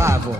survival.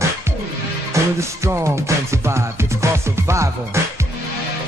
Only the strong can survive. It's called survival.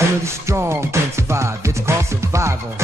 Only the strong can survive. It's called survival.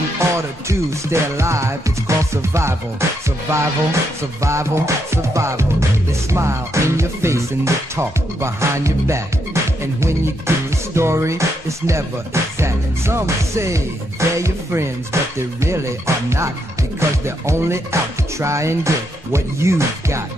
In order to stay alive, it's called survival. Survival, survival, survival. They smile in your face and they talk behind your back. And when you get the story, it's never exact. Some say they're your friends, but they really are not. Because they're only out to try and get what you've got.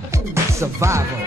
Survival.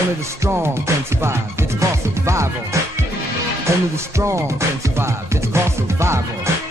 Only the strong can survive. It's called survival. Only the strong can survive. It's called survival.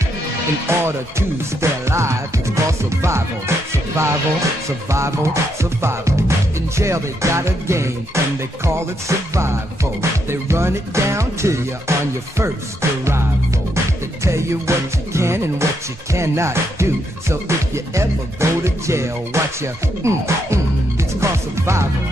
In order to stay alive, it's called survival. Survival, survival, survival. In jail they got a game and they call it survival. They run it down to you on your first arrival. They tell you what you can and what you cannot do. So if you ever go to jail, watch your mm, mm, it's called survival.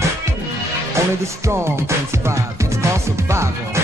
Only the strong can survive. It's called survival.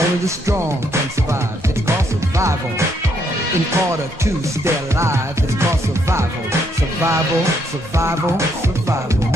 Only the strong can survive. It's called survival. In order to stay alive, it's called survival. Survival, survival, survival.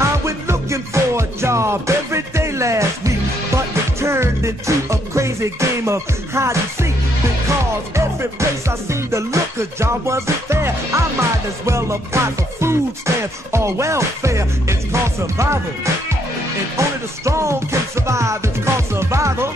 I went looking for a job every day last week, but it turned into a crazy game of hide and seek. Because every place I seemed to look, a job wasn't there. I might as well apply for food stamps or welfare. It's called survival. And only the strong can survive. It's called survival.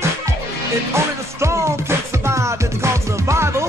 And only the strong can survive. It's called survival.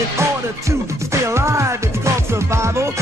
In order to stay alive, it's called. Survival,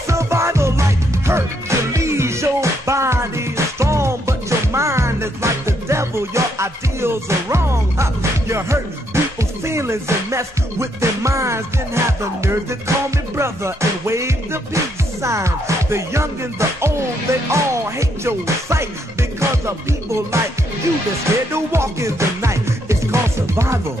ideals are wrong. Huh? You hurt people's feelings and mess with their minds. Then have the nerve to call me brother and wave the peace sign. The young and the old, they all hate your sight because of people like you that's scared to walk in the night. It's called survival.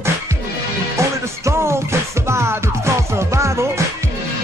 Only the strong can survive. It's called survival.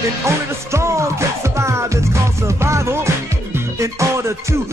And only the strong can survive. It's called survival. In order to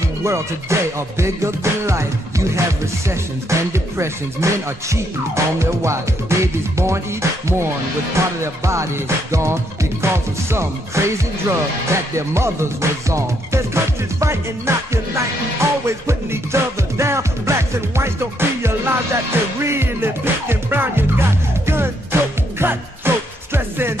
world today are bigger than life. You have recessions and depressions. Men are cheating on their wives. Babies born each morn with part of their bodies gone because of some crazy drug that their mothers was on. There's countries fighting, not uniting, always putting each other down. Blacks and whites don't realize that they're really big and brown. You got gun, tote, cutthroat, stress and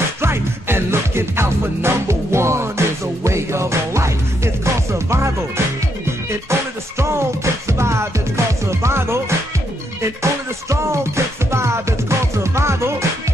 strife. And looking out for number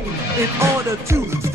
In order to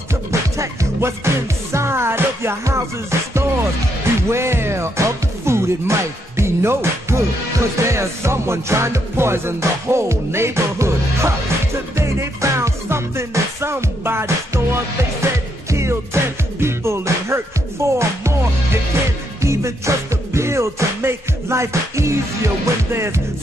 doors to protect what's inside of your houses and stores. Beware of the food, it might be no good. Cause there's someone trying to poison the whole neighborhood. Ha! Today they found something in somebody's store. They said killed ten people and hurt four more. You can't even trust a pill to make life easier when there's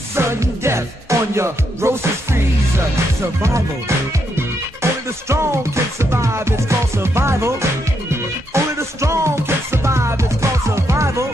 sudden death on your roasters freezer. Survival. Strong can survive. It's called survival. Only the strong can survive. It's called survival.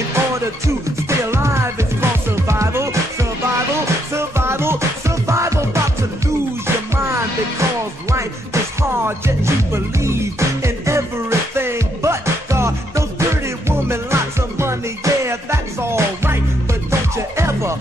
In order to stay alive, it's called survival. Survival, survival, survival. About to lose your mind because life is hard, yet you believe in everything but God. Those dirty women, lots of money, yeah, that's alright. But don't you ever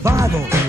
survival.